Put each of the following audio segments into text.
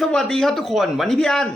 สวัสดีครับทุกคน วันนี้พี่อัน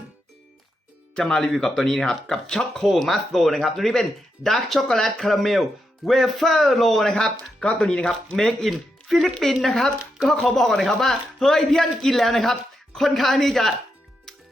จะมารีวิวกับตัวนี้นะครับ กับช็อกโคมัสโ o นะครับ ตัวนี้เป็นดาร์กช็อกโกแลตคาราเมลเวเฟอร์โลนะครับ ก็ตัวนี้นะครับ Make in ฟิลิปปินส์นะครับ ก็ขอบอกก่อนนะครับว่า เฮ้ยพี่อันกินแล้วนะครับ ค่อนข้างที่จะ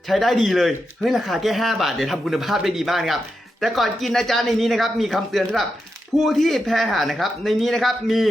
ใช้ได้ดีเลย เฮ้ย ราคาแค่ 5 บาท เดี๋ยวทำคุณภาพได้ดีมากนะครับ แต่ก่อนกินนะจ๊ะในนี้นะครับ มีคำเตือนสำหรับผู้ที่แพ้อาหารนะครับ ในนี้นะครับมี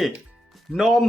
นม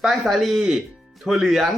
แป้งสาลี ถั่วเหลือง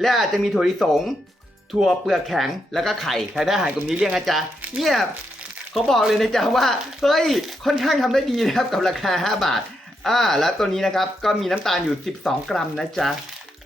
และอาจจะมีถั่วลิสง ถั่วเปลือกแข็งแล้วก็ไข่ใครได้อาหารกลุ่มนี้เรียกนะจ๊ะเนี่ยเขาบอกเลยนะจ๊ะว่าเฮ้ยค่อนข้างทำได้ดีนะครับกับราคา 5 บาทอ่าแล้วตัวนี้นะครับก็มีน้ำตาลอยู่ 12 กรัมนะจ๊ะ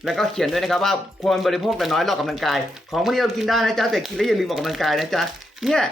แล้วก็เขียนด้วยนะครับว่าควรบริโภคแต่น้อยหรอกกำลังกาย ของพวกนี้เรากินได้นะจ๊ะแต่กินแล้วอย่าลืมออกกำลังกายนะจ๊ะเนี่ย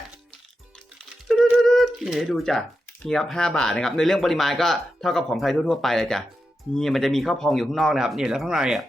นี่ดูจ้ะนี่ครับ5บาทนะครับในเรื่องปริมาณก็เท่ากับของไทยทั่วๆไปเลยจ้ะนี่มันจะมีข้าวพองอยู่ข้างนอกนะครับนี่แล้วข้างในอะ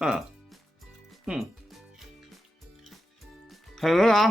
เอออืม เห็นไหมล่ะ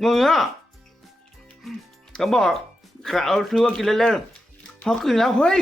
เนื้อก็บอกกะเอาซื้อมากินเล่นๆพอกินแล้วเฮ้ย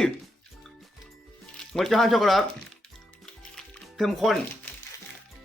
รสชาติช็อกโกแลตเข้มข้น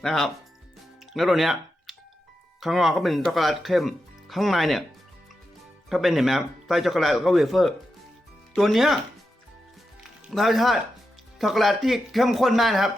นะครับแล้วตัวเนี้ย ข้างนอกก็เป็นช็อกโกแลตเข้มข้างในเนี่ยก็เป็นเห็นไหมครับไส้ช็อกโกแลตก็เวเฟอร์ ตัวเนี้ยรสชาติช็อกโกแลตที่เข้มข้นมากนะครับ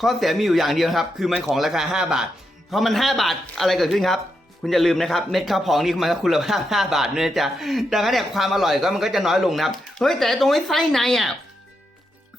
ข้อเสียมีอยู่อย่างเดียวครับ คือมันของราคา 5 บาท เพราะมัน 5 บาทอะไรเกิดขึ้นครับ คุณอย่าลืมนะครับ เม็ดข้าวพองนี่มันก็คุณภาพ 5 บาทด้วยจ๊ะดังนั้นเนี่ยความอร่อยก็มันก็จะน้อยลงนะครับ เฮ้ยแต่ตรงไอ้ไส้ในอะ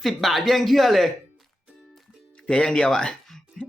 สิบบาทยังเชื่อเลย เสียอย่างเดียวอะ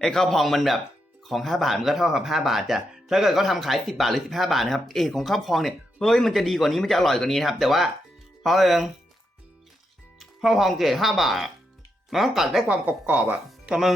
ไอ้ข้าวพองมันแบบของ 5 บาทมันก็เท่ากับ 5 บาทจ้ะ ถ้าเกิดเขาทำขาย 10 บาทหรือ 15 บาทนะครับเออของข้าวพองเนี่ย เฮ้ย มันจะดีกว่านี้ มันจะอร่อยกว่านี้ครับ แต่ว่าเพราะเองข้าวพองเกรด5บาท มันก็กัดได้ความกรอบๆอะ แต่มัน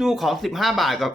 ดูของสิบห้าบาทกับ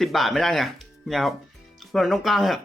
สิบบาทไม่ได้ไงเนี่ยครับส่วนตรงกลางเนี่ย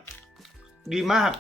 ดีมาก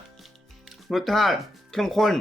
รสชาติเข้มข้น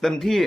เต็มที่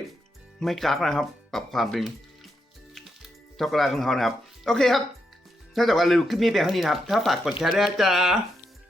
ไม่กักนะครับ กับความเป็นช็อกโกแลตของเขานะครับ โอเคครับ ถ้าจากว่ารีวิวคลิปนี้เป็นเท่านี้นะครับ ถ้าฝากกดแชร์ด้วยนะจ๊ะ